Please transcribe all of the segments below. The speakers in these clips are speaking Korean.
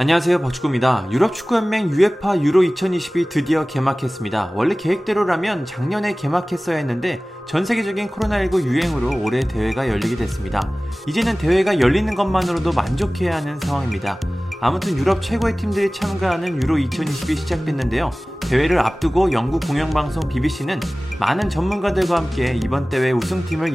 안녕하세요 박축구입니다. 유럽 축구연맹 UEFA 유로 2020이 드디어 개막했습니다. 원래 계획대로라면 작년에 개막했어야 했는데 전 세계적인 코로나19 유행으로 올해 대회가 열리게 됐습니다. 이제는 대회가 열리는 것만으로도 만족해야 하는 상황입니다. 아무튼 유럽 최고의 팀들이 참가하는 유로 2020이 시작됐는데요. 대회를 앞두고 영국 공영방송 BBC는 많은 전문가들과 함께 이번 대회 우승팀을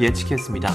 예측했습니다.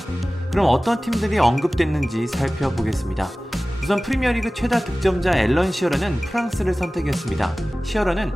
그럼 어떤 팀들이 언급됐는지 살펴보겠습니다. 우선 프리미어리그 최다 득점자 앨런 시어러는 프랑스를 선택했습니다. 시어러는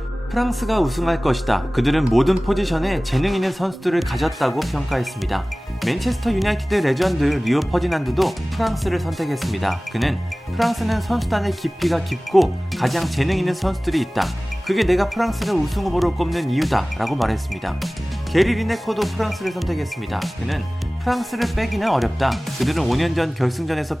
프랑스가 우승할 것이다. 그들은 모든 포지션에 재능 있는 선수들을 가졌다고 평가했습니다. 맨체스터 유나이티드 레전드 리오 퍼디난드도 프랑스를 선택했습니다. 그는 프랑스는 선수단의 깊이가 깊고 가장 재능 있는 선수들이 있다. 그게 내가 프랑스를 우승 후보로 꼽는 이유다. 라고 말했습니다. 게리 리네커도 프랑스를 선택했습니다. 그는 프랑스를 빼기는 어렵다. 그들은 5년 전 결승전에서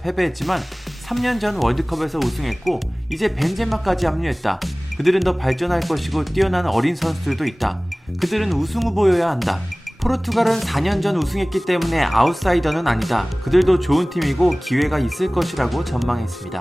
패배했지만 3년 전 월드컵에서 우승했고 이제 벤제마까지 합류했다. 그들은 더 발전할 것이고 뛰어난 어린 선수들도 있다. 그들은 우승 후보여야 한다. 포르투갈은 4년 전 우승했기 때문에 아웃사이더는 아니다. 그들도 좋은 팀이고 기회가 있을 것이라고 전망했습니다.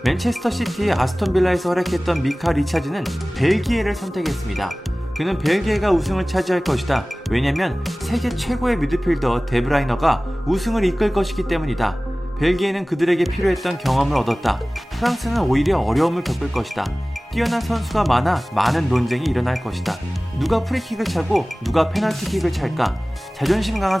맨체스터 시티 아스톤 빌라에서 활약했던 미카 리차즈는 벨기에를 선택했습니다. 그는 벨기에가 우승을 차지할 것이다. 왜냐면 세계 최고의 미드필더 데브라이너가 우승을 이끌 것이기 때문이다. 벨기에는 그들에게 필요했던 경험을 얻었다. 프랑스는 오히려 어려움을 겪을 것이다. 뛰어난 선수가 많아 많은 논쟁이 일어날 것이다. 누가 프리킥을 차고 누가 페널티킥을 찰까? 자존심 강한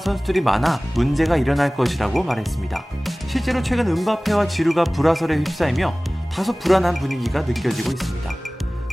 선수들이 많아 문제가 일어날 것이라고 말했습니다. 실제로 최근 은바페와 지루가 불화설에 휩싸이며 다소 불안한 분위기가 느껴지고 있습니다.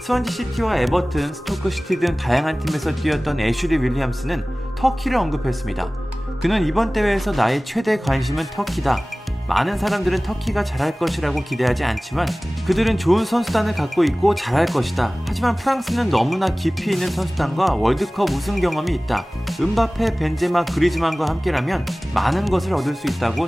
스완지 시티와 에버튼, 스토크 시티 등 다양한 팀에서 뛰었던 애슐리 윌리엄스는 터키를 언급했습니다. 그는 이번 대회에서 나의 최대 관심은 터키다. 많은 사람들은 터키가 잘할 것이라고 기대하지 않지만 그들은 좋은 선수단을 갖고 있고 잘할 것이다. 하지만 프랑스는 너무나 깊이 있는 선수단과 월드컵 우승 경험이 있다. 음바페, 벤제마, 그리즈만과 함께라면 많은 것을 얻을 수 있다고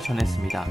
전했습니다.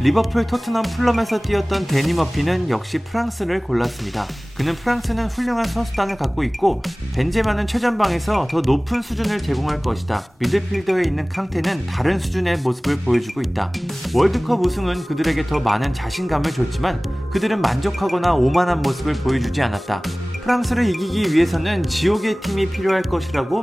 리버풀, 토트넘, 플럼에서 뛰었던 데니 머피는 역시 프랑스를 골랐습니다. 그는 프랑스는 훌륭한 선수단을 갖고 있고 벤제마는 최전방에서 더 높은 수준을 제공할 것이다. 미드필더에 있는 캉테는 다른 수준의 모습을 보여주고 있다. 월드컵 우승은 그들에게 더 많은 자신감을 줬지만 그들은 만족하거나 오만한 모습을 보여주지 않았다. 프랑스를 이기기 위해서는 지옥의 팀이 필요할 것이라고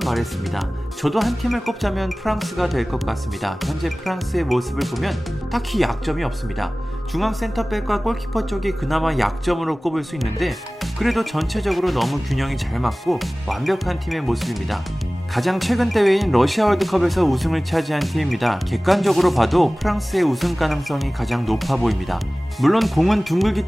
말했습니다. 저도 한 팀을 꼽자면 프랑스가 될 것 같습니다. 현재 프랑스의 모습을 보면 딱히 약점이 없습니다. 중앙 센터백과 골키퍼 쪽이 그나마 약점으로 꼽을 수 있는데 그래도 전체적으로 너무 균형이 잘 맞고 완벽한 팀의 모습입니다. 가장 최근 대회인 러시아 월드컵에서 우승을 차지한 팀입니다. 객관적으로 봐도 프랑스의 우승 가능성이 가장 높아 보입니다. 물론 공은 둥글기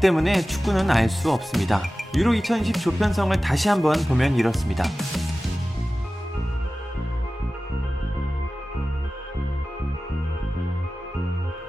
때문에 축구는 알 수 없습니다. 유로 2020 조편성을 다시 한번 보면 이렇습니다.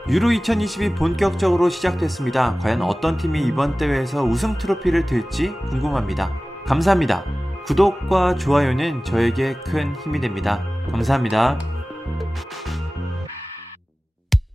유로 2020이 본격적으로 시작됐습니다. 과연 어떤 팀이 이번 대회에서 우승 트로피를 들지 궁금합니다. 감사합니다. 구독과 좋아요는 저에게 큰 힘이 됩니다. 감사합니다.